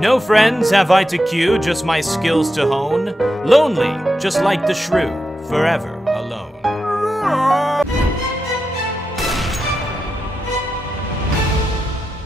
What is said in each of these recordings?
No friends have I to cue, just my skills to hone. Lonely, just like the shrew, forever alone.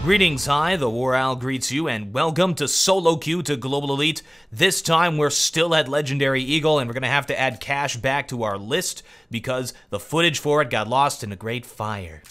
Greetings, hi, the War Owl greets you, and welcome to Solo Queue to Global Elite. This time we're still at Legendary Eagle, and we're gonna have to add Cache back to our list because the footage for it got lost in a great fire.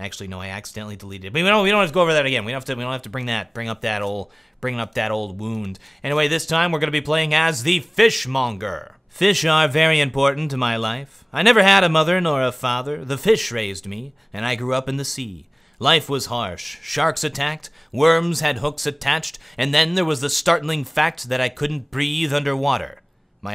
Actually, no, I accidentally deleted it. But we don't, we don't have to go over that again. We don't have to, we don't have to bring that, bring up that old, bring up that old wound. Anyway, this time we're gonna be playing as the Fishmonger. Fish are very important to my life. I never had a mother nor a father. The fish raised me, and I grew up in the sea. Life was harsh. Sharks attacked, worms had hooks attached, and then there was the startling fact that I couldn't breathe underwater. My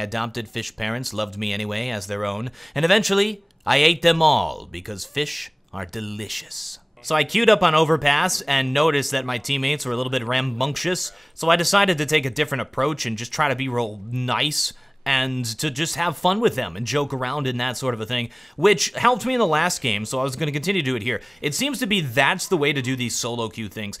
adopted fish parents loved me anyway as their own, and eventually I ate them all because fish are delicious. So I queued up on Overpass and noticed that my teammates were a little bit rambunctious, so I decided to take a different approach and just try to be real nice and to just have fun with them and joke around and that sort of a thing, which helped me in the last game, so I was going to continue to do it here. It seems to be that's the way to do these solo queue things.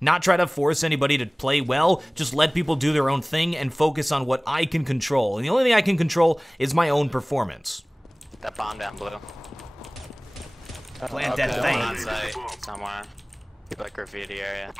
Not try to force anybody to play well, just let people do their own thing and focus on what I can control. And the only thing I can control is my own performance. That bomb down blue. Plant that thing. on site somewhere. Like graffiti area.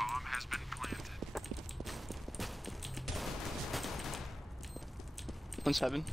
One seven.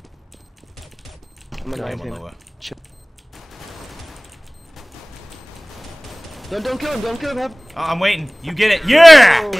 I'm gonna Okay, knife one lower. Don't, don't kill him, don't kill him. Have... Oh, I'm waiting. You get it. Yeah! Oh,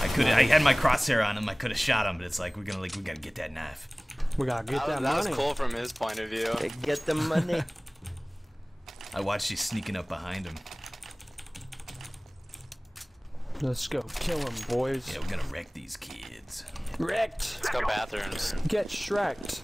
I could I had my crosshair on him. I could have shot him, but it's like we're gonna like we gotta get that knife. We gotta get That, that, was, that was cool from his point of view. Get the money. I watched you sneaking up behind him. Let's go kill him, boys. Yeah, we're gonna wreck these kids. Wrecked. Let's go bathrooms. Get shreked.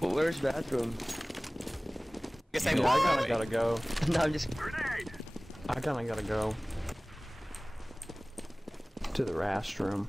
But where's bathroom? I guess I You I kinda gotta go. no, I'm just. Grenade! I kinda gotta go. To the restroom.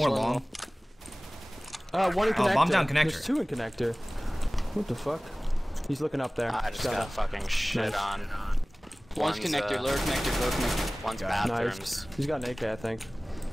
One more one long. Uh, one in Oh, connector. bomb down connector. There's two in connector. What the fuck? He's looking up there. I just Got got it. fucking shit Nice. on. One's connector, uh, lower connector, lower connector. One's bathrooms. Nice. He's got an AK, I think.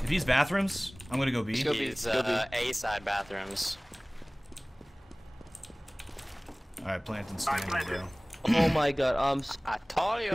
If he's bathrooms, I'm gonna go B. Let's go B. He's Go B. uh, A side bathrooms. All right, plant and stand, bro. Oh my god, um. s- I told you.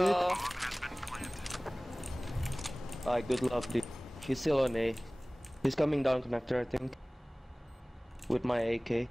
Alright, good luck, dude. He's still on A. He's coming down connector, I think. With my AK.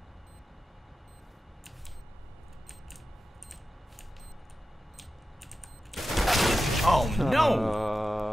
Oh no! Uh,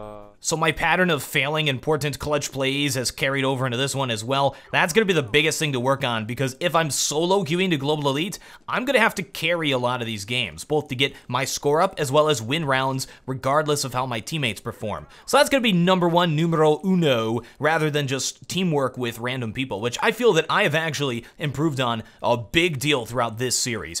So my pattern of failing important clutch plays has carried over into this one as well. That's gonna be the biggest thing to work on because if I'm solo queuing to Global Elite, I'm gonna have to carry a lot of these games, both to get my score up as well as win rounds, regardless of how my teammates perform. So that's gonna be number one, numero uno, rather than just teamwork with random people, which I feel that I have actually improved on a big deal throughout this series,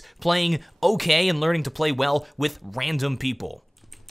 playing okay and learning to play well with random people.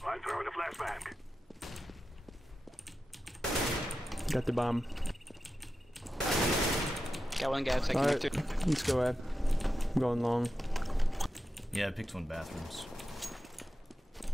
I'm throwing a flashbang. Got the bomb. Got one guy, second Alright, connector. let's go ahead. I'm going long. Yeah, I picked one bathrooms.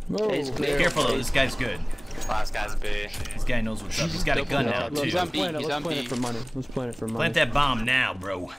Whoa. A's clear. Careful though, this guy's good. Last guy's B. This guy knows what's up. He's got a gun now Double Let's too. on B, plan it, he's let's on B. it for money. Let's plan it for money. Plant that bomb now, bro.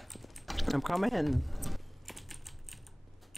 I'm coming.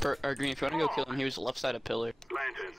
Per, or green, if you want to go kill him, he was left side of pillar. Planted.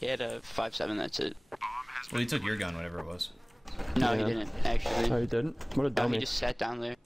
He had a five seven. That's it. Well, he took your gun, whatever it was. No, Yeah. he didn't actually. Oh, you didn't? What a No, he just sat down there.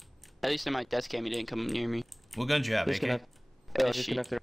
At least in my death cam, he didn't come near me. What gun do you have, He's AK? connect. Oh, he's she- connector.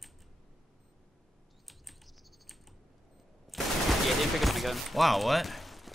Yeah, he didn't pick up my gun. Wow, what?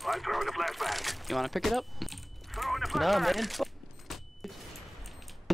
I'm throwing a flashbang. You want to pick it up? Throwing a Nah, flashbang. man. fuck.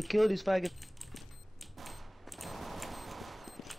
Kill this faggot.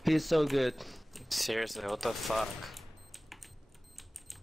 He's so good. Seriously, what the fuck?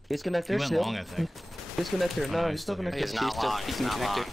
He's He connector went still. long, I think. He's connector. Oh, No, he's he's still connected. He's not still- long, he's he's in not connector. long.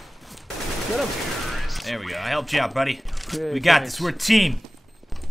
Get him. There we go. I helped you out, buddy. Yay, We got thanks. this. We're a team.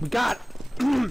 We got.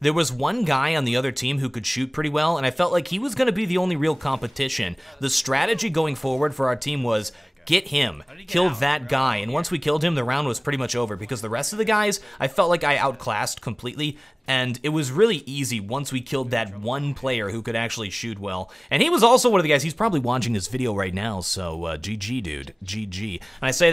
There was one guy on the other team who could shoot pretty well, and I felt like he was going to be the only real competition. The strategy going forward for our team was get him, kill that guy. And once we killed him, the round was pretty much over because the rest of the guys, I felt like I outclassed completely. And it was really easy once we killed that one player who could actually shoot well. And he was also one of the guys, he's probably watching this video right now, so uh, GG, dude. GG. And I say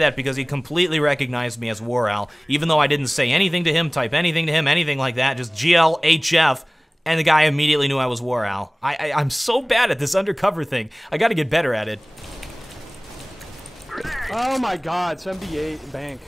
that because he completely recognized me as War Owl, even though I didn't say anything to him, type anything to him, anything like that, just GLHF and the guy immediately knew I was War Owl. I, I I'm so bad at this undercover thing. I got to get better at it. Oh my god, 78 bank.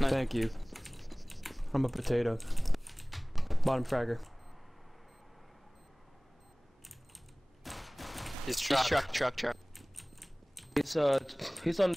Nice. Thank you. I'm a potato. Bottom fragger. He's He's truck. truck, truck, truck. He's uh, he's on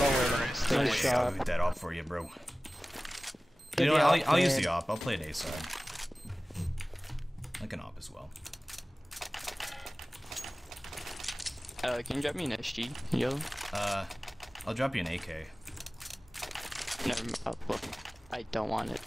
long way now. Nice I'll shot. that op for you, bro. You know what? I'll, I'll use the op. I'll play an A side. I can op as well. Uh, can you drop me an SG? Yo. Uh, I'll drop you an AK. Never mind. Oh, I don't want it.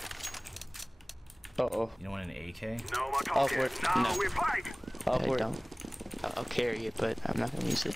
Uh oh. You don't want an AK? No more talking. Upward. Now No. we fight. I don't. I'll, I'll carry it, but I'm not gonna use it.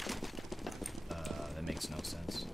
Uh, that makes no sense.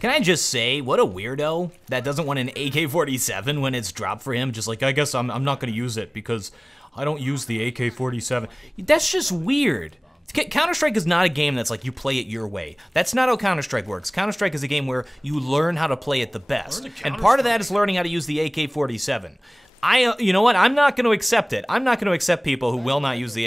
Can I just say, what a weirdo that doesn't want an AK-47 when it's dropped for him? Just like, I guess I'm, I'm not going to use it because I don't use the AK-47. That's just weird. Counter-Strike is not a game that's like you play it your way. That's not how Counter-Strike works. Counter-Strike is a game where you learn how to play it the best. And part of that is learning how to use the AK-47. I, uh, you know what? I'm not going to accept it. I'm not going to accept people who will not use the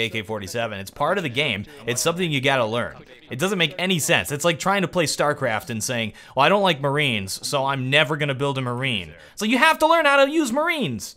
AK-47. It's part of the game. It's something you got to learn. It doesn't make any sense. It's like trying to play StarCraft and saying, "Well, I don't like Marines, so I'm never going to build a Marine." So you have to learn how to use Marines.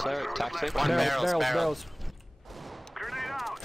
Sorry, toxic. One Barrels, barrels, barrels, barrels. barrels. Grenade out.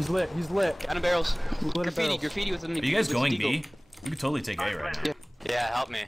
He's lit, he's lit. Got him barrels. Lit Graffiti, barrels. graffiti with the Are you guys going B? We could totally take A right now. Yeah, help me.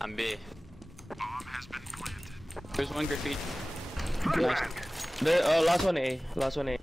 I'm B. There's one graffiti. The uh, last one A. Last one A.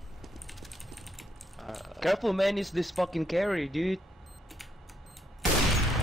Careful, man. It's this fucking carry, dude.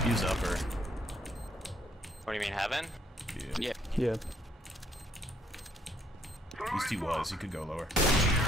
Use upper. What do you mean, heaven? Yeah. Yeah. At least he was. He could go lower.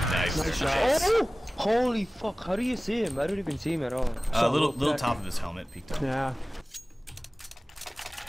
Nice. Nice shot. Oh! Holy fuck! How do you see him? I don't even see him at all. Uh, So, little little back- top of his helmet peeked up. Yeah.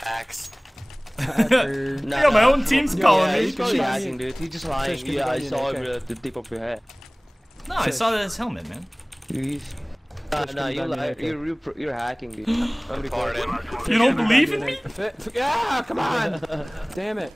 Axe. Hacker. Nah, Yeah, my nah. own team's Yeah, calling yeah, me. He's probably Just hacking, dude. He's just lying. Just 'cause Yeah, I saw me him in at the tip of your head. No, I saw his helmet, man. He's... Nah, Just nah, you lie. You're, you're, you're hacking, dude. I'm recording. Reported. You don't believe in me? Yeah, come on! Damn it.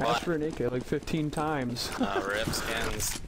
I What? asked for an AK like 15 times. Uh, rip skins.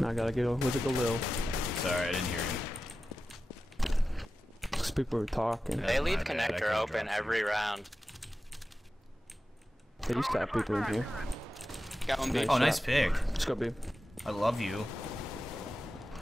Now I gotta get a look at the lil. Sorry, I didn't hear you. Because people were talking. They leave my bad, I connector open dropped every round. They just tap people in here. Got one B. Oh, nice pick. Let's go, B. I love you.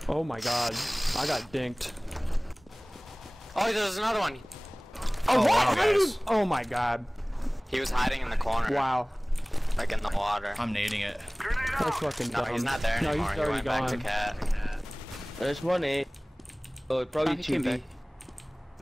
Oh my god. I got dinked. Oh, there's another one. Oh, oh wow, guys. Oh my god. He was hiding in the corner, Wow. like in the water. I'm nading it. That's fucking No, he's not there No, anymore. he's he already went back to gone. cat. There's one A. Oh, probably Oh, two B. back.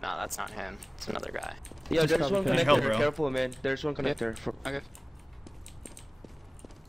No, that's not him. It's another guy. Yeah, there's probably one connector. Hell, bro. Careful, man. There's one connector. For Okay.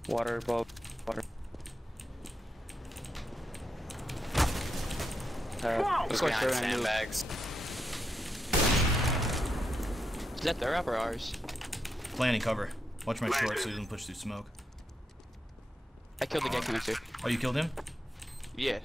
water above. Water. Uh, Who's course, behind on sandbags? Is that their up or ours? Planning cover. Watch my short so he doesn't push through smoke. I killed the guy connector. Oh, you killed him? Yeah.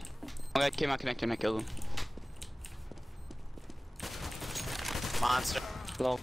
Oh, I guy came out connector and I killed him. Monster. long.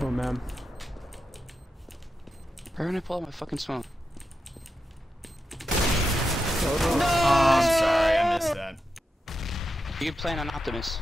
Oh man. Where did I pull out my fucking smoke? Oh, I'm sorry. I missed that. You can plan on Optimus.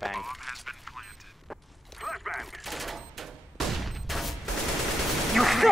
Bang. Flashbang. I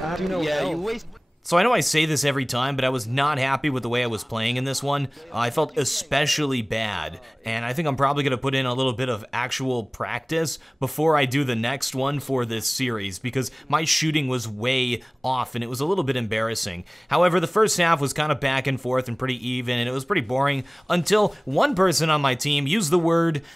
have no Yeah, you health. waste. So I know I say this every time, but I was not happy with the way I was playing in this one. Uh, I felt especially bad, and I think I'm probably going to put in a little bit of actual practice before I do the next one for this series, because my shooting was way off and it was a little bit embarrassing. However, the first half was kind of back and forth and pretty even, and it was pretty boring until one person on my team used the word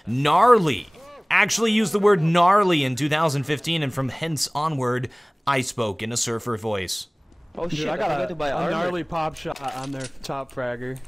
gnarly. actually used the word gnarly in 2015, and from hence onward, I spoke in a surfer voice. Oh Dude, shit, I got forgot a, to buy a armor. gnarly pop shot on their top fragger.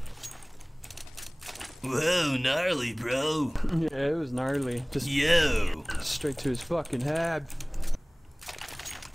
Whoa, gnarly, bro. Yeah, it was gnarly. Just Yo, straight to his fucking head.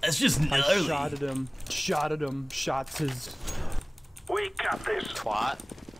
that's just gnarly. I shot at him. Shot at him. Shots his. We got this. Twat.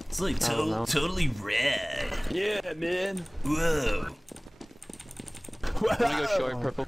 It's like I totally red. Yeah, man. Whoa. I'm gonna go short, purple.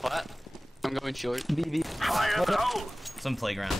What? I'm going short. BB. Fire in the hole. Some playground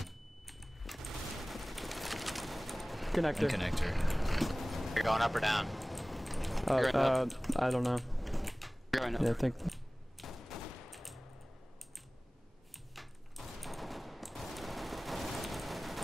Connector. and connector. You're going up or down? Uh, Going uh, up. I don't know. Going up. Yeah, I think.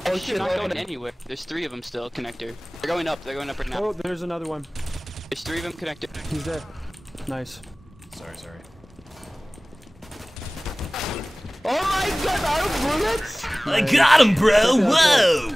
Oh Shit, shit, not we're going gonna- anywhere. There's three of them still, connector. They're going up, they're going up right now. Oh, there's another one. There's three of them, connector. He's dead. Nice. Sorry, sorry. Oh my god, out of bullets! I got him, bro. Whoa.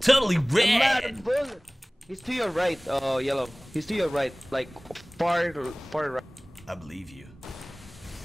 Totally I'm out of bullets! He's to your right, uh, yellow. He's to your right, like far, far right. I believe you.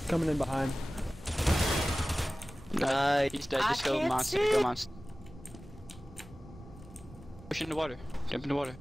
Coming in behind. Nice. He's dead, just go monster, go monster. Push in the water. Jump in the water.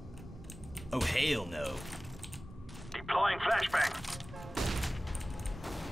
Oh hell no. Deploying flashbang.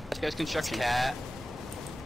This guy's construction. Cat.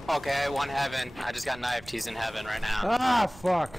Okay, one heaven. I just got knifed. He's in heaven right now. Ah, fuck.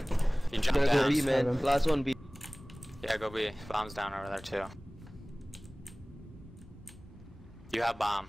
He jumped Gotta go down. B, man. Seven. Last one B. Yeah, go B. Bomb's down over there too. You have bomb.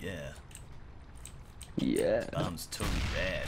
Yeah. Yeah. Bomb's totally rad.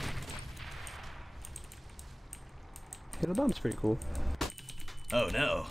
Yeah, the bomb's pretty cool. Oh no.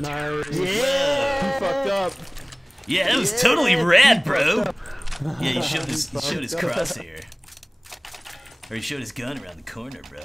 Nice. Yeah. fucked up. Yeah, that was totally rad, bro. Yeah, he showed his he showed his crosshair. Or he showed his gun around the corner, bro.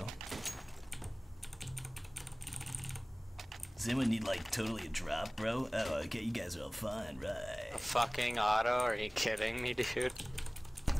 Does anyone need like totally a drop, bro? Oh, okay, you guys are all fine, right? A fucking auto? Are you kidding me, dude?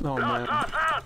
Oh man. Lost, lost.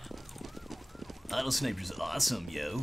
Auto sniper's awesome, yo.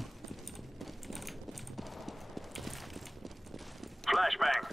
Flashbang.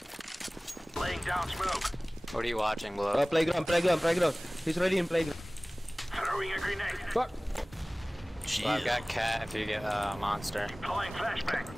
Laying down smoke. What are you watching, Blue? Uh, playground, playground, playground. He's ready in playground. Throwing a grenade. Fuck. Chill. Well, I've got cat if you get a uh, monster. Deploying flashbang.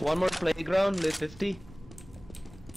One more playground, lit 50.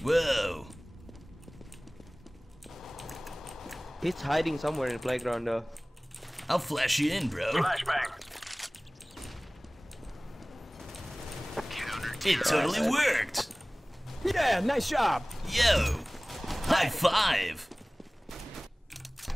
Whoa. He's hiding somewhere in the playground though. I'll flash you in, bro. Flashbang. It totally worked. Yeah, nice job. Yo. High five.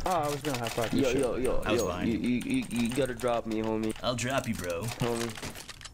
Oh, I was gonna high five. you Yo, yo, yo, That was yo. fine. You, you, you, you gotta drop me, homie. I'll drop you, bro. Homie.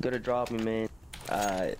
Gotta drop me, man. Alright.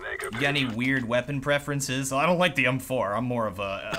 Mega You got any weird weapon preferences? I don't like the M4. I'm more of a uh,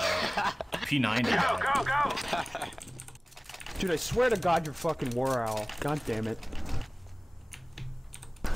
P90 Go, go, go. Dude, I swear to God, you're fucking War Owl. God damn it.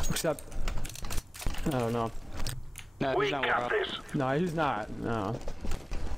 Except, I don't know. No, We he's not got well. this. No, he's not. No.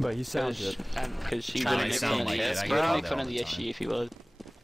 But he sounds Because um, it. because he Trying would to make sound fun of like the it, I he would that make fun of the the time. SG if he was.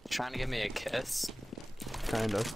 Trying to give me a kiss? Kind of.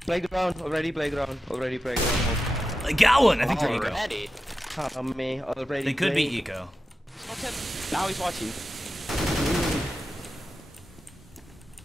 Playground, already playground, already playground. I got one. I think they're eco. Already? Homie, already They could be playing. eco. Now he's watching.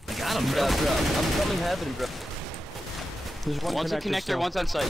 I got him, Bro, bro. bro, I'm coming heaven, bro. There's one One's a connector, connector, still. one's on site.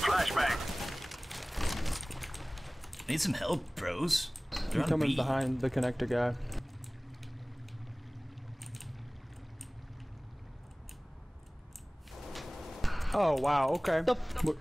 Flashbang. Need some help, bros. They're I'm coming B. behind the connector guy. Oh wow, okay. The What,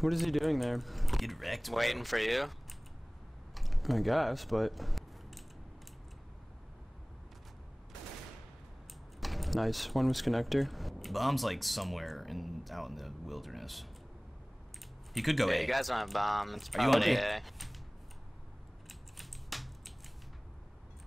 what is he doing there? Get wrecked. Waiting for you? I guess, but nice. One was connector. Bomb's like somewhere in out in the wilderness. He could go Yeah, A. you guys don't have bomb. It's Are you on probably A? A.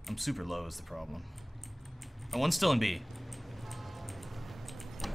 I'm super low is the problem. Oh, one's still in B.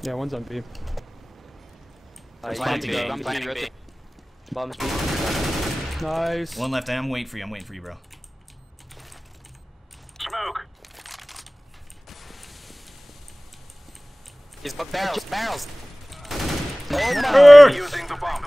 Yeah, one's on B. I Planting see B. the I'm planting B. bombs B. Nice. One left. I'm waiting for you. I'm waiting for you, bro. Smoke. He's but barrels, barrels. Oh using the bomb.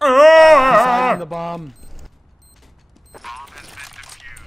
Finding the bomb.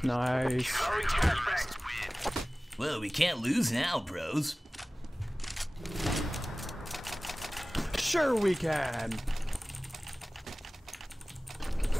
Nice. Well, we can't lose now, bros. Sure we can.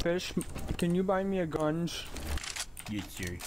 Fish, can you buy me a guns? Yes, sir.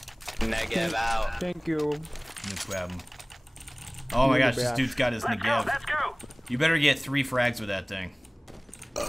Negative out. Thank you. No problem. Oh my gosh, this dude's got his Let's go. Negev. Let's go. You better get three frags with that thing.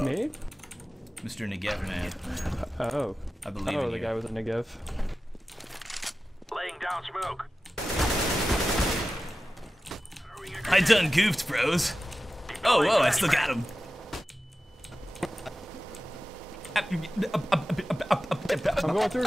Me? Mr. Negev, man. Oh. I believe Oh, in the you. guy with a Negev. Laying down smoke. Throwing a I done goofed, bros. Oh, whoa, I still got him. I'm going through.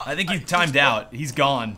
I think he timed out. He's gone.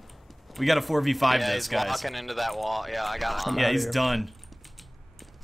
We got a 4v5 Yeah, this, he's guys. walking into that wall. Yeah, I got him. Yeah, he's here. done.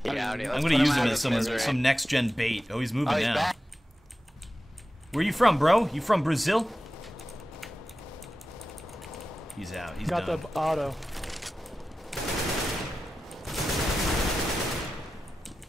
Yeah, I'm gonna use him as some some next gen bait. Oh, he's moving Oh, he's now. back. Where you from, bro? You from Brazil? He's out. He's Got done. the auto.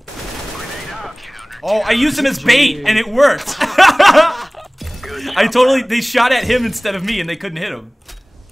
grenade out. Oh, I used him as bait and it worked. I totally they shot at him instead of me and they couldn't hit him.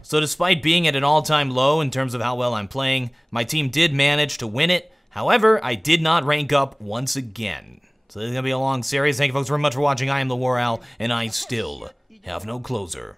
so despite being at an all-time low in terms of how well I'm playing, my team did manage to win it. However, I did not rank up once again. So this is gonna be a long series. Thank you folks very much for watching. I am the War Owl, and I still have no closer.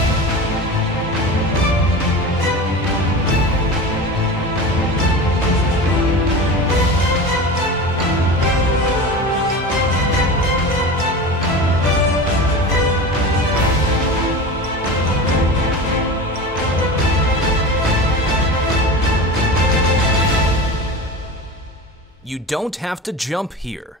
You don't have to jump here.